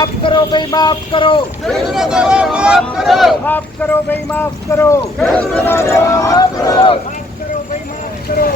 માફ કરો ભાઈ, માફ કરો. માફ કરો ભાઈ, માફ કરો. માફ કરો ભાઈ, માફ કરો.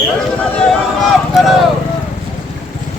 माफ करो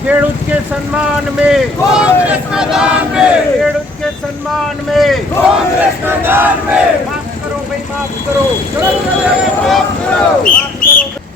खेडूत के सम्मान में कांग्रेस मैदान में खेडूत के सम्मान में कांग्रेस मैदान में माफ करो भाई माफ करो माफ करो माफ करो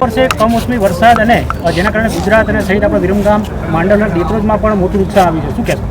વર્ષે કમોસમી વરસાદ અને અ, જેના કારણે ગુજરાત અને સહિત આપણા વિરમગામ માંડલ અને દેત્રોજમાં પણ મોટું નુકસાન આવ્યું છે શું કહેશો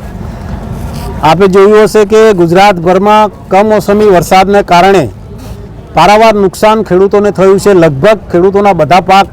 આપે જોયું હશે કે ગુજરાતભરમાં કમોસમી વરસાદને કારણે પારાવાર નુકસાન ખેડૂતોને થયું છે. લગભગ ખેડૂતોના બધા પાક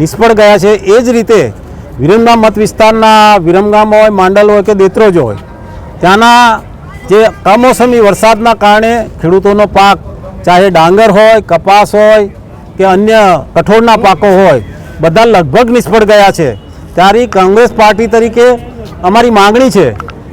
નિષ્ફળ ગયા છે. એ જ રીતે વિરમગામ મત વિસ્તારના વિરમગામ હોય, માંડલ હોય કે દેત્રોજ હોય, ત્યાંના જે કમોસમી વરસાદના કારણે ખેડૂતોનો પાક ચાહે ડાંગર હોય, કપાસ હોય કે અન્ય કઠોળના પાકો હોય, બધા લગભગ નિષ્ફળ ગયા છે. ત્યારે કોંગ્રેસ પાર્ટી તરીકે અમારી માંગણી છે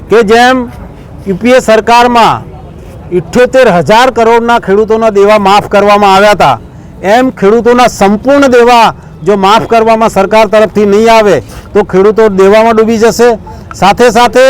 કે જેમ યુપીએ સરકારમાં ઇઠ્યોતેર હજાર કરોડના ખેડૂતોના દેવા માફ કરવામાં આવ્યા હતા. એમ ખેડૂતોના સંપૂર્ણ દેવા જો માફ કરવામાં સરકાર તરફથી નહીં આવે, તો ખેડૂતો દેવામાં ડૂબી જશે. સાથે સાથે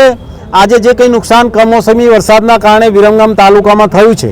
આજે જે કંઈ નુકસાન કમોસમી વરસાદના કારણે વિરમગામ તાલુકામાં થયું છે,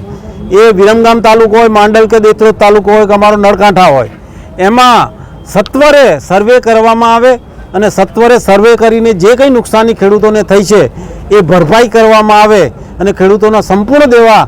એ વિરમગામ તાલુકો હોય, માંડલ કે દેત્રોજ તાલુકો હોય કે અમારો નળકાંઠા હોય, એમાં સત્વરે સર્વે કરવામાં આવે. અને સત્વરે સર્વે કરીને જે કંઈ નુકસાની ખેડૂતોને થઈ છે, એ ભરપાઈ કરવામાં આવે અને ખેડૂતોના સંપૂર્ણ દેવા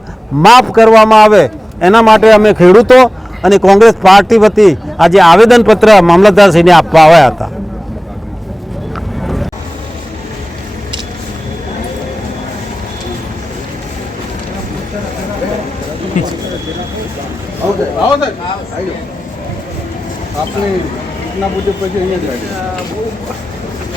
માફ કરવામાં આવે. એના માટે અમે ખેડૂતો અને કોંગ્રેસ પાર્ટી વતી આજે આવેદનપત્ર મામલતદારશ્રીને આપવા આવ્યા હતા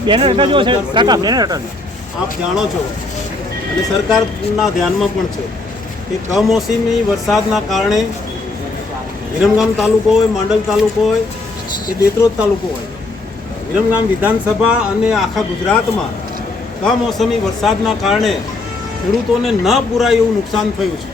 બેનર એટલે જો છે. કાકા બેનર એટલે આપ જાણો છો અને સરકારના ધ્યાનમાં પણ છે કે કમોસમી વરસાદના કારણે વિરમગામ તાલુકો હોય માંડલ તાલુકો હોય કે દેત્રોદ તાલુકો હોય વિરમગામ વિધાનસભા અને આખા ગુજરાતમાં કમોસમી વરસાદના કારણે ખેડૂતોને ન પૂરાય એવું નુકસાન થયું છે.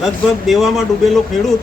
લગભગ દેવામાં ડૂબેલો ખેડૂત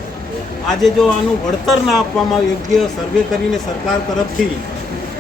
આજે જો આનું વળતર ના આપવામાં યોગ્ય સર્વે કરીને સરકાર તરફથી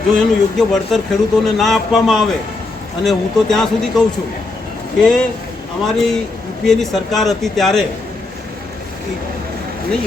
જો એનું યોગ્ય વળતર ખેડૂતોને ના આપવામાં આવે, અને હું તો ત્યાં સુધી કહું છું કે અમારી યુપીએની સરકાર હતી ત્યારે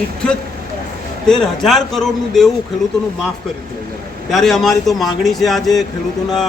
ઇઠ્યોતેર હજાર કરોડનું દેવું ખેડૂતોનું માફ કર્યું હતું. ત્યારે અમારી તો માગણી છે આજે ખેડૂતોના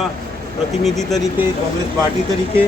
પ્રતિનિધિ તરીકે, કોંગ્રેસ પાર્ટી તરીકે,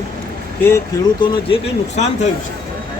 કે ખેડૂતોને જે કંઈ નુકસાન થયું છે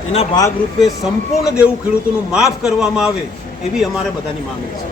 એના ભાગરૂપે સંપૂર્ણ દેવું ખેડૂતોનું માફ કરવામાં આવે એવી અમારે બધાની માંગણી છે.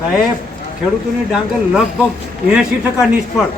સાહેબ, ખેડૂતોની ડાંગર લગભગ એસી ટકા નિષ્ફળ.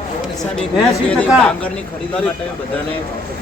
એસી ટકા. ડાંગરની ખરીદી માટે બધાને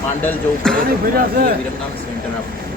માંડલ જવું પડે વિરમગામ સેન્ટર આપવું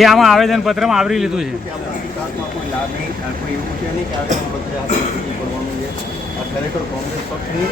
એ આમાં આવેદનપત્રમાં આવરી લીધું છે. કોઈ લાભ નહીં કોઈ એવું છે નહીં કે આવેદનપત્ર આ સ્થિતિ પડવાનું છે આ ખરેખર કોંગ્રેસ પક્ષની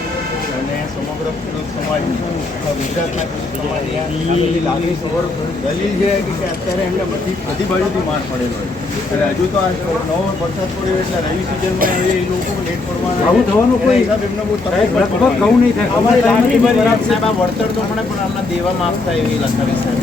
અને સમગ્ર ખેડૂત સમાજની આ ગુજરાતના ખેડૂત સમાજની લાગણી સવર દલીલ છે કે અત્યારે એમને બધી બધી બાજુથી માર પડેલો છે. અને હજુ તો આ નવો વરસાદ પડ્યો એટલે રવિ સિઝનમાં એ લોકો લેટ પડવાના આવું થવાનું કોઈ- હિસાબ એમને બહુ તકલીફ લગભગ પડવાની. નહીં થાય. અમારી લાગણી ભરી સાહેબ આ વળતર તો મને પણ આમના દેવા માફ થાય એવી લખાવી સાહેબ.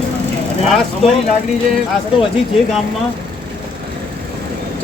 અને આજ તો લાગણી છે આજ તો હજી જે ગામમાં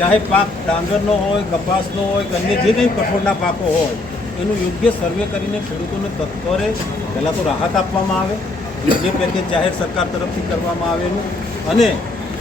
ચાહે પાક ડાંગરનો હોય કપાસનો હોય કે અન્ય જે કંઈ કઠોળના પાકો હોય એનું યોગ્ય સર્વે કરીને ખેડૂતોને તત્વરે પહેલાં તો રાહત આપવામાં આવે યોગ્ય પેકેજ જાહેર સરકાર તરફથી કરવામાં આવેલું અને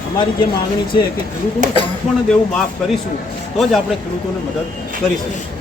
અમારી જે માગણી છે કે ખેડૂતોનું સંપૂર્ણ દેવું માફ કરીશું તો જ આપણે ખેડૂતોને મદદ કરી શકીશું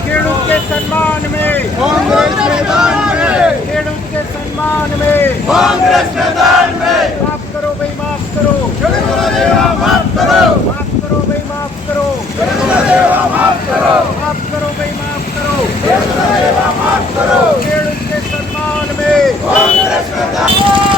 ખેડૂત કે સન્માન મેં કોંગ્રેસ મેદાન મેં ખેડૂત કે સન્માન મેં કોંગ્રેસ મેદાન મેં માફ કરો ભાઈ માફ કરો. ખેડૂતો દેવા માફ કરો માફ કરો ભાઈ માફ કરો ખેડૂતો દેવા માફ કરો માફ કરો ભાઈ માફ કરો ખેડૂતો દેવા માફ કરો ખેડૂત કે સન્માન મેં. કોંગ્રેસ મેદાન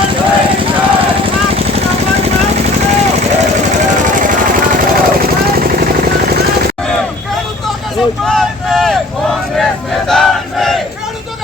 खेडूतों के सम्मान में कांग्रेस मैदान में खेडूतों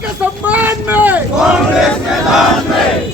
के सम्मान में कांग्रेस मैदान में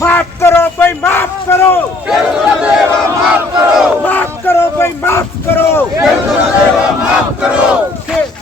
माफ करो करो खेडूतों का देवा माफ करो माफ करो भाई माफ करो खेडूतों का देवा माफ करो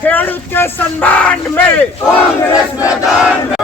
खेड़ के सम्मान में। कांग्रेस मैदान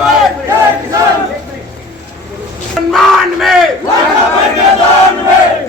सम्मान में। लखनऊ मैदान में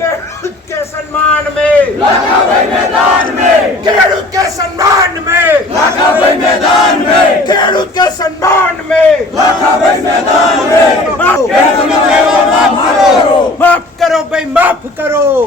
के सम्मान में। खेड़ के सम्मान में। मैदान में खेड़ के सम्मान में। मैदान में माफ़ करो माफ़ करो भाई, माफ़ करो।